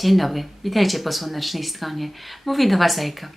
Dzień dobry, witajcie po słonecznej stronie. Mówi do Was Ejka.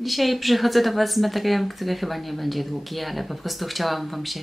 Dzisiaj przychodzę do Was z materiałem, który chyba nie będzie długi, ale po prostu chciałam Wam się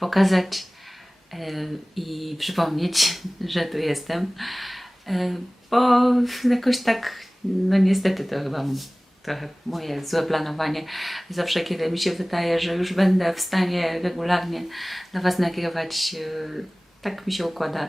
pokazać yy, i przypomnieć, że tu jestem. Yy, bo jakoś tak, no niestety to chyba trochę moje złe planowanie. Zawsze, kiedy mi się wydaje, że już będę w stanie regularnie dla Was nagrywać, yy, tak mi się układa,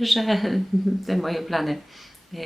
że te moje plany yy,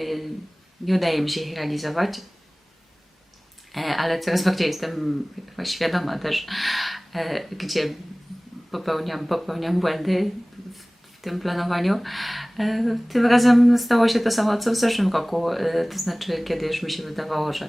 nie udaje mi się ich realizować. E, Ale coraz bardziej jestem świadoma też, e, gdzie popełniam, popełniam błędy w, tym planowaniu. E, Tym razem stało się to samo, co w zeszłym roku. E, To znaczy, kiedy już mi się wydawało, że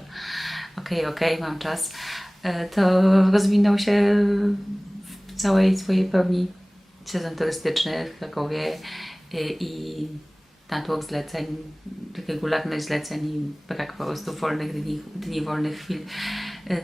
okej, okej, mam czas, e, to rozwinął się w całej swojej pełni sezon turystyczny w Krakowie i, i natłok zleceń, regularność zleceń i brak po prostu wolnych dni, dni wolnych chwil. Y,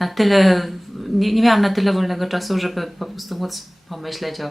Na tyle, nie, nie miałam na tyle wolnego czasu, żeby po prostu móc pomyśleć o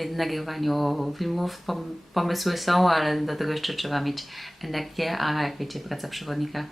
y, nagrywaniu filmów. Pom- Pomysły są, ale do tego jeszcze trzeba mieć energię, a jak wiecie, praca przewodnika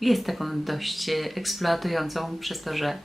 jest taką dość y, eksploatującą przez to, że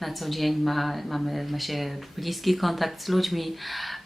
na co dzień ma, mamy, ma się bliski kontakt z ludźmi,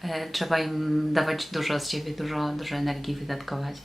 e, trzeba im dawać dużo z siebie, dużo, dużo energii wydatkować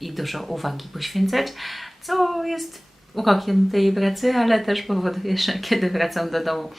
i dużo uwagi poświęcać, co jest urokiem tej pracy, ale też powoduje, że kiedy wracam do domu,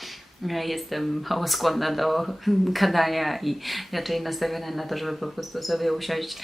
e, jestem mało skłonna do gadania i raczej nastawiona na to, żeby po prostu sobie usiąść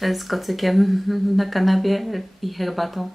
e, z kocykiem na kanapie i herbatą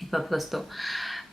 i po prostu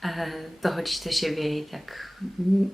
e, dochodzić do siebie i tak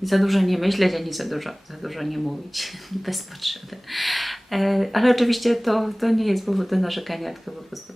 za dużo nie myśleć, ani za dużo, za dużo nie mówić bez potrzeby. E, ale oczywiście to, to nie jest powód do narzekania, tylko po prostu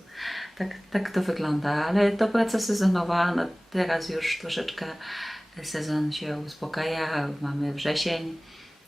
tak, tak to wygląda. Ale to praca sezonowa, no teraz już troszeczkę sezon się uspokaja, mamy wrzesień,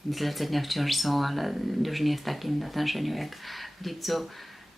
zlecenia wciąż są, ale już nie w takim natężeniu jak w lipcu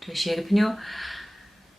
czy sierpniu.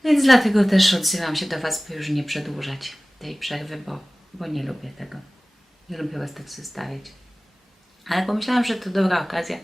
Więc dlatego też odzywam się do Was, by już nie przedłużać tej przerwy, bo, bo nie lubię tego. Nie lubię Was tak zostawiać. Ale pomyślałam, że to dobra okazja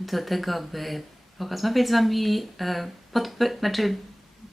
do tego, by porozmawiać z Wami, e, podpy- znaczy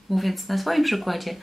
mówiąc na swoim przykładzie,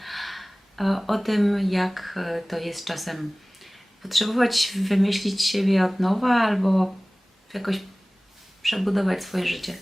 e, o tym, jak e, to jest czasem potrzebować wymyślić siebie od nowa albo jakoś przebudować swoje życie,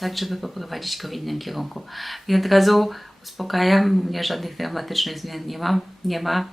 tak żeby poprowadzić go w innym kierunku. I od razu uspokajam, mnie żadnych dramatycznych zmian nie mam, nie ma.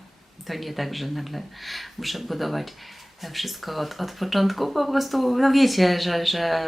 To nie tak, że nagle muszę budować wszystko od, od początku. Po prostu, no wiecie, że, że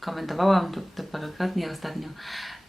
komentowałam to, to parokrotnie ostatnio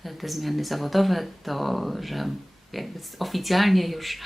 e, te zmiany zawodowe, to, że jakby oficjalnie już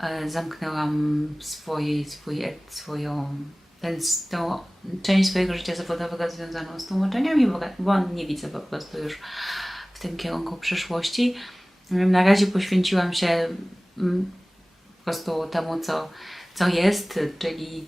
e, zamknęłam swojej, swój, et- swoją ten, tą część swojego życia zawodowego związaną z tłumaczeniami, bo, bo nie widzę po prostu już w tym kierunku przyszłości. Na razie poświęciłam się mm, po prostu temu, co, co jest, czyli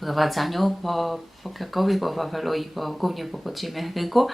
prowadzaniu po, po Krakowie, po Wawelu i po, głównie po podziemiach rynku,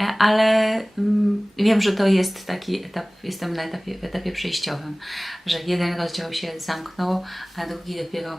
E, ale mm, wiem, że to jest taki etap, jestem na etapie, etapie przejściowym, że jeden rozdział się zamknął, a drugi dopiero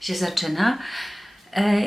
się zaczyna. E,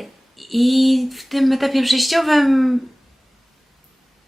I w tym etapie przejściowym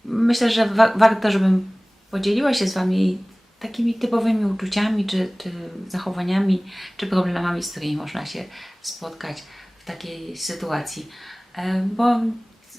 myślę, że wa- warto, żebym podzieliła się z Wami takimi typowymi uczuciami, czy, czy zachowaniami, czy problemami, z którymi można się spotkać w takiej sytuacji. E, Bo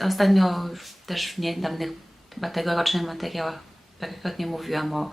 ostatnio też w niedawnych, tegorocznych materiałach parokrotnie mówiłam o,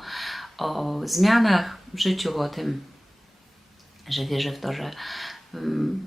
o zmianach w życiu, o tym, że wierzę w to, że mm,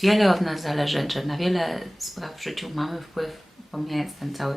wiele od nas zależy, że na wiele spraw w życiu mamy wpływ, pomijając ten cały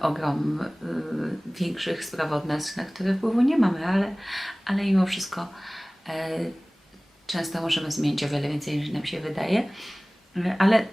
ogrom y, większych spraw od nas, na które wpływu nie mamy, ale, ale mimo wszystko e, często możemy zmienić o wiele więcej niż nam się wydaje. E, Ale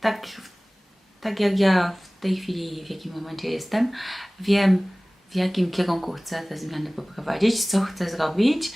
tak, tak jak ja w tej chwili, w jakim momencie jestem, wiem w jakim kierunku chcę te zmiany poprowadzić, co chcę zrobić,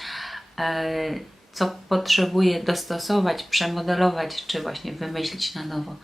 e, co potrzebuję dostosować, przemodelować, czy właśnie wymyślić na nowo,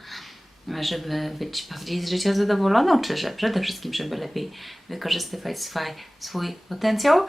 żeby być bardziej z życia zadowoloną, czy że przede wszystkim, żeby lepiej wykorzystywać swój, swój potencjał.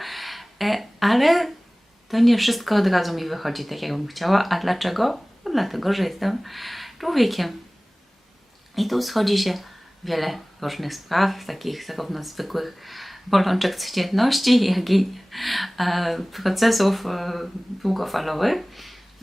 E, Ale to nie wszystko od razu mi wychodzi tak, jakbym chciała. A dlaczego? No dlatego, że jestem człowiekiem. I tu schodzi się wiele różnych spraw, takich zarówno zwykłych bolączek codzienności, jak i e, procesów e, długofalowych.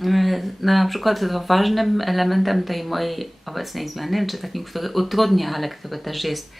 E, Na przykład to ważnym elementem tej mojej obecnej zmiany, czy takim, który utrudnia, ale który też jest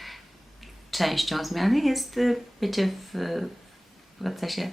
częścią zmiany, jest bycie w procesie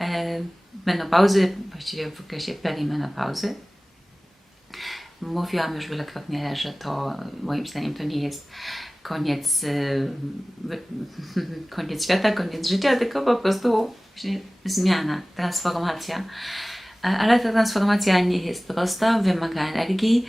e, menopauzy, właściwie w okresie perimenopauzy. Mówiłam już wielokrotnie, że to moim zdaniem to nie jest koniec, y, koniec świata, koniec życia, tylko po prostu zmiana, transformacja. E, Ale ta transformacja nie jest prosta, wymaga energii.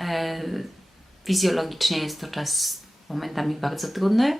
E, Fizjologicznie jest to czas momentami bardzo trudny,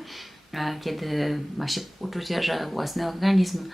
e, kiedy ma się uczucie, że własny organizm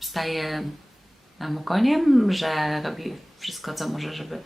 staje nam okoniem, że robi wszystko, co może, żeby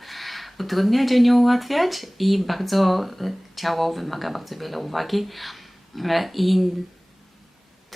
utrudniać, a nie ułatwiać i bardzo ciało wymaga bardzo wiele uwagi i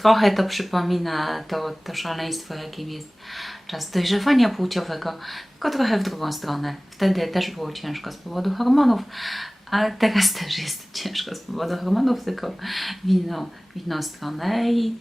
trochę to przypomina to, to szaleństwo, jakim jest czas dojrzewania płciowego, tylko trochę w drugą stronę. Wtedy też było ciężko z powodu hormonów, a teraz też jest ciężko z powodu hormonów, tylko w inną, w inną stronę i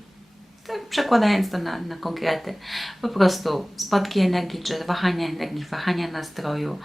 tak przekładając to na, na konkrety, po prostu spadki energii, czy wahania energii, wahania nastroju,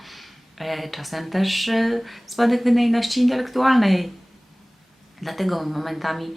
e, czasem też e, spadek wydajności intelektualnej. Dlatego momentami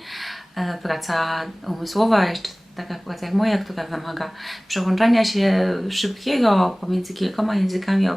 praca umysłowa, jeszcze taka praca jak moja, która wymaga przełączania się szybkiego pomiędzy kilkoma językami,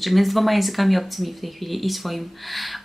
czy między dwoma językami obcymi w tej chwili i swoim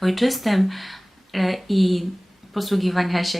ojczystym e, i posługiwania się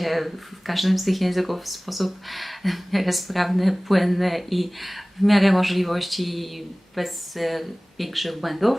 w każdym z tych języków w sposób w miarę sprawny, płynny i w miarę możliwości bez e, większych błędów.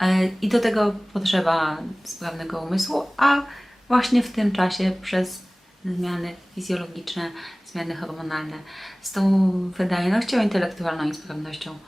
E, I do tego potrzeba sprawnego umysłu, a właśnie w tym czasie przez zmiany fizjologiczne, zmiany hormonalne, z tą wydajnością intelektualną i sprawnością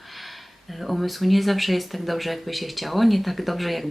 e, umysłu nie zawsze jest tak dobrze, jakby się chciało, nie tak dobrze, jak,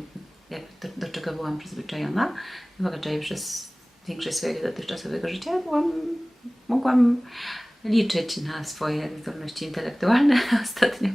jak do, do czego byłam przyzwyczajona. Chyba raczej przez większość swojego dotychczasowego życia byłam, mogłam liczyć na swoje zdolności intelektualne, ostatnio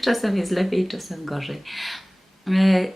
czasem jest lepiej, czasem gorzej. E,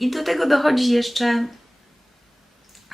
I do tego dochodzi jeszcze,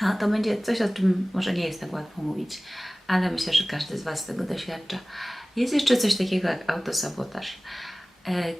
a to będzie coś, o czym może nie jest tak łatwo mówić, ale myślę, że każdy z Was tego doświadcza. Jest jeszcze coś takiego jak autosabotaż. E,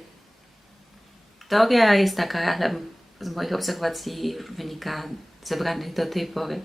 Teoria jest taka, ale z moich obserwacji wynika zebranych do tej pory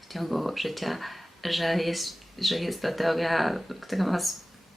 w ciągu życia, że jest, że jest to teoria, która ma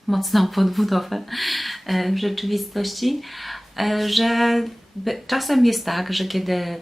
mocną podbudowę e, w rzeczywistości, e, że czasem jest tak, że kiedy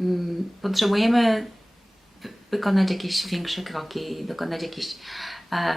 mm, potrzebujemy wykonać jakieś większe kroki, dokonać jakichś e,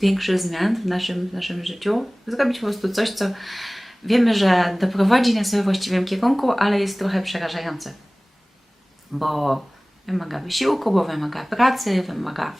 większych zmian w naszym, w naszym życiu, zrobić po prostu coś, co wiemy, że doprowadzi nas we właściwym kierunku, ale jest trochę przerażające, bo wymaga wysiłku, bo wymaga pracy, wymaga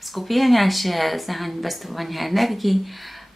skupienia się, zainwestowania energii.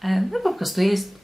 E, No po prostu jest,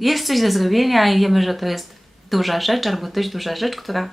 jest coś do zrobienia i wiemy, że to jest duża rzecz albo dość duża rzecz, która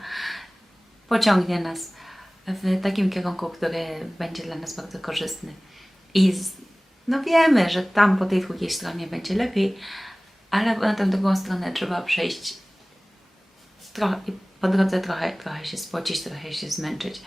pociągnie nas w takim kierunku, który będzie dla nas bardzo korzystny. I z, no wiemy, że tam po tej drugiej stronie będzie lepiej, ale na tę drugą stronę trzeba przejść trochę, po drodze trochę, trochę się spocić, trochę się zmęczyć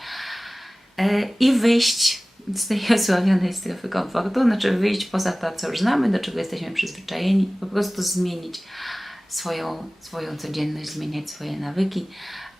e, i wyjść z tej osłabionej strefy komfortu, znaczy wyjść poza to, co już znamy, do czego jesteśmy przyzwyczajeni, po prostu zmienić swoją, swoją codzienność, zmieniać swoje nawyki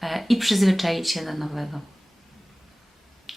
e, i przyzwyczaić się do nowego.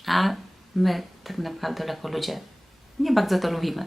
A my tak naprawdę jako ludzie nie bardzo to lubimy.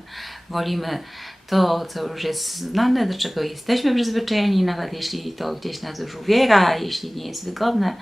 Wolimy to, co już jest znane, do czego jesteśmy przyzwyczajeni, nawet jeśli to gdzieś nas już uwiera, jeśli nie jest wygodne,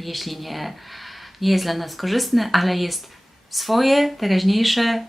jeśli nie, nie jest dla nas korzystne, ale jest swoje, teraźniejsze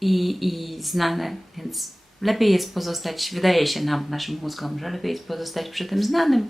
i, i znane, więc lepiej jest pozostać, wydaje się nam, naszym mózgom, że lepiej jest pozostać przy tym znanym,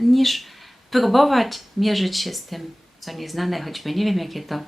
niż próbować mierzyć się z tym, co nieznane, choćby nie wiem, jakie to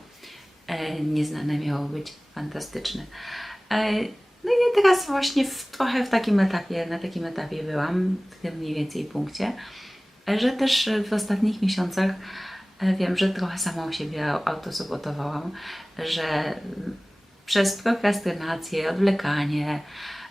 e, nieznane miało być fantastyczne. E, no i teraz właśnie w, trochę w takim etapie, na takim etapie byłam, w tym mniej więcej punkcie, e, że też w ostatnich miesiącach e, wiem, że trochę samą siebie autosabotowałam, że mm, przez prokrastynację, odwlekanie,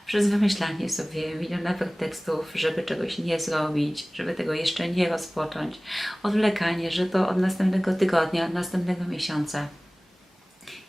przez wymyślanie sobie miliona pretekstów, żeby czegoś nie zrobić, żeby tego jeszcze nie rozpocząć, odwlekanie, że to od następnego tygodnia, od następnego miesiąca.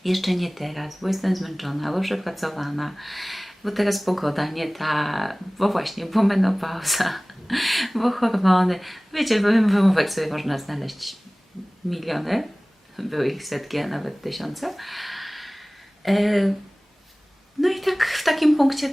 Jeszcze nie teraz, bo jestem zmęczona, bo przepracowana, bo teraz pogoda nie ta, bo właśnie, bo menopauza, bo hormony. Wiecie, wymówek sobie można znaleźć miliony, były ich setki, a nawet tysiące. E, No i tak w takim punkcie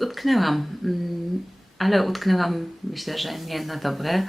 utknęłam, Mm, ale utknęłam myślę, że nie na dobre.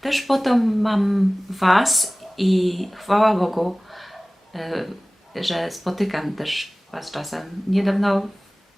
Też potem mam Was i chwała Bogu, e, że spotykam też Was czasem. Niedawno,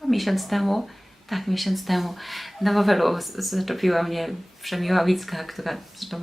no, miesiąc temu, tak, miesiąc temu, na Wawelu zaczepiła mnie Przemiła Wicka, która zresztą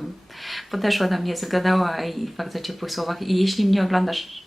podeszła do mnie, zagadała i w bardzo ciepłych słowach. I jeśli mnie oglądasz,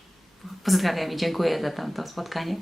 pozdrawiam i dziękuję za tamto spotkanie.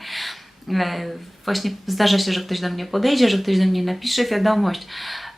E, Właśnie zdarza się, że ktoś do mnie podejdzie, że ktoś do mnie napisze wiadomość,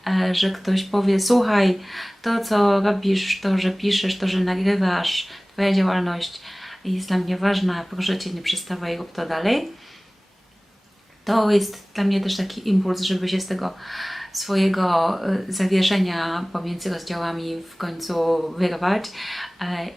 e, że ktoś powie: Słuchaj, to co robisz, to, że piszesz, to, że nagrywasz, Twoja działalność jest dla mnie ważna, proszę Cię, nie przestawaj, rób to dalej. To jest dla mnie też taki impuls, żeby się z tego swojego e, zawieszenia pomiędzy rozdziałami w końcu wyrwać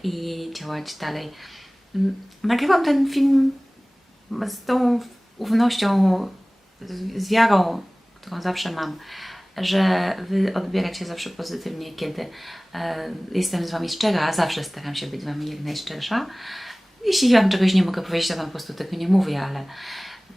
i działać dalej. Nagrywam ten film z tą ufnością, z- wiarą, którą zawsze mam, że Wy odbieracie zawsze pozytywnie, kiedy e, jestem z Wami szczera, a zawsze staram się być Wami jak najszczersza. Jeśli Wam czegoś nie mogę powiedzieć, to Wam po prostu tego nie mówię, ale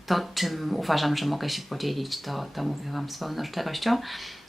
to, czym uważam, że mogę się podzielić, to, to mówię Wam z pełną szczerością.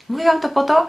Mówię Wam to po to,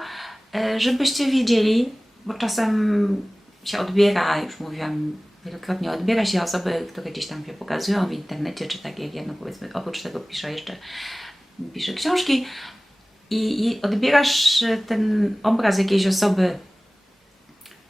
e, żebyście wiedzieli, bo czasem się odbiera, już mówiłam wielokrotnie, odbiera się osoby, które gdzieś tam się pokazują w internecie, czy tak jak ja, no powiedzmy, oprócz tego piszę jeszcze, piszę książki. I, i odbierasz e, ten obraz jakiejś osoby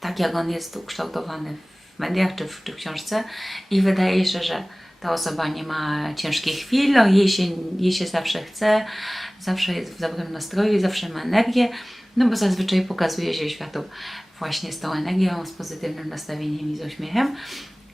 tak, jak on jest ukształtowany w mediach czy w, czy w książce. I wydaje się, że ta osoba nie ma ciężkich chwil, no, jej, się, jej się zawsze chce, zawsze jest w dobrym nastroju, zawsze ma energię, no bo zazwyczaj pokazuje się światu właśnie z tą energią, z pozytywnym nastawieniem i z uśmiechem.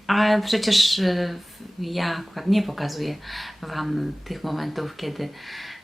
A przecież e, ja akurat nie pokazuję Wam tych momentów, kiedy,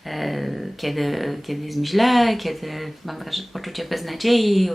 e, kiedy, kiedy jest mi źle, kiedy mam poczucie beznadziei,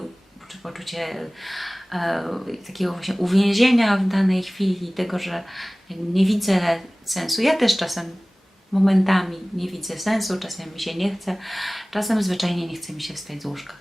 czy poczucie e, takiego właśnie uwięzienia w danej chwili, tego, że nie widzę sensu. Ja też czasem momentami nie widzę sensu, czasem mi się nie chce, czasem zwyczajnie nie chce mi się wstać z łóżka.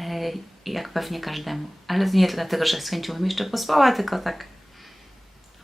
E, Jak pewnie każdemu. Ale nie dlatego, że z chęcią bym jeszcze pospała, tylko tak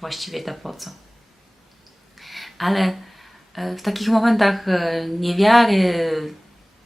właściwie to po co. Ale e, w takich momentach e, niewiary,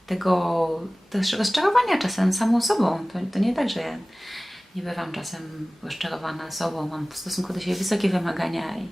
tego też rozczarowania czasem samą sobą, to, to nie tak, że ja nie bywam czasem rozczarowana sobą, mam w stosunku do siebie wysokie wymagania i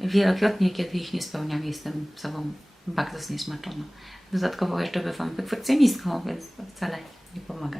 wielokrotnie, kiedy ich nie spełniam, jestem sobą bardzo zniesmaczona. Dodatkowo jeszcze bywam perfekcjonistką, więc to wcale nie pomaga.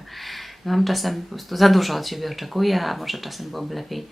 Mam czasem po prostu za dużo od siebie oczekuję, a może czasem byłoby lepiej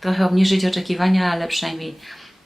trochę obniżyć oczekiwania, ale przynajmniej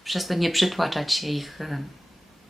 przez to nie przytłaczać się ich e,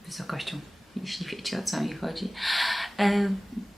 wysokością, jeśli wiecie o co mi chodzi. E,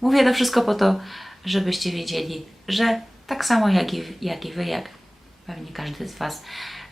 Mówię to wszystko po to, żebyście wiedzieli, że tak samo jak i, jak i Wy, jak pewnie każdy z Was,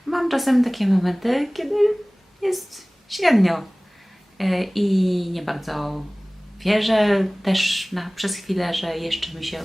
mam czasem takie momenty, kiedy jest średnio e, i nie bardzo wierzę też na, przez chwilę, że jeszcze mi się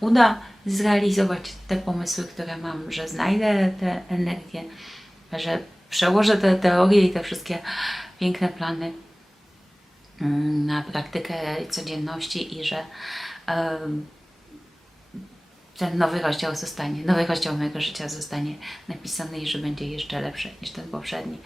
uda zrealizować te pomysły, które mam, że znajdę tę energię, że przełożę te teorie i te wszystkie piękne plany mm, na praktykę codzienności i że ten nowy rozdział zostanie, nowy rozdział mojego życia zostanie napisany i że będzie jeszcze lepszy niż ten poprzedni.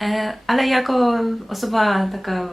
E, Ale jako osoba taka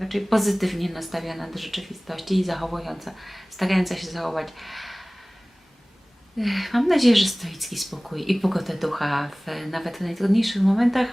raczej pozytywnie nastawiona do rzeczywistości i zachowująca, starająca się zachować Ech, Mam nadzieję, że stoicki spokój i pogodę ducha w nawet w najtrudniejszych momentach.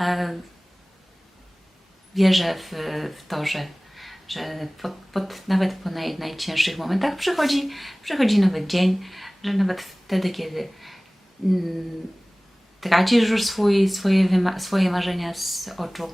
E, Wierzę w, w to, że, że pod, pod, nawet po naj, najcięższych momentach przychodzi, przychodzi nowy dzień, że nawet wtedy, kiedy mm, tracisz już swój, swoje, swoje marzenia z oczu,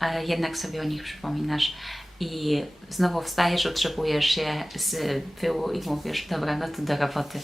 e, jednak sobie o nich przypominasz i znowu wstajesz, otrzepujesz się z pyłu i mówisz, dobra, no to do roboty.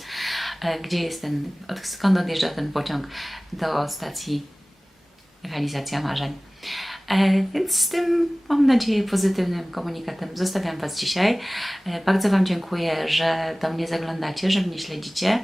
E, Gdzie jest ten, od, skąd odjeżdża ten pociąg do stacji realizacja marzeń? E, Więc z tym, mam nadzieję, pozytywnym komunikatem zostawiam Was dzisiaj. E, Bardzo Wam dziękuję, że do mnie zaglądacie, że mnie śledzicie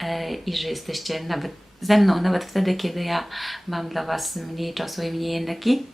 e, i że jesteście nawet ze mną, nawet wtedy, kiedy ja mam dla Was mniej czasu i mniej energii.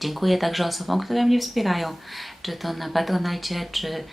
Dziękuję także osobom, które mnie wspierają, czy to na Patronite, czy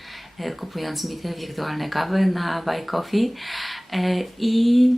kupując mi te wirtualne kawy na Buy Coffee. I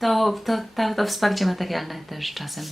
to, to, to, to wsparcie materialne też czasem,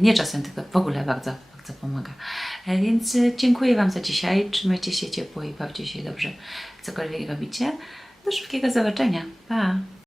nie czasem, tylko w ogóle bardzo, bardzo pomaga. E, Więc e, dziękuję Wam za dzisiaj. Trzymajcie się ciepło i bawcie się dobrze, cokolwiek robicie. Do szybkiego zobaczenia. Pa!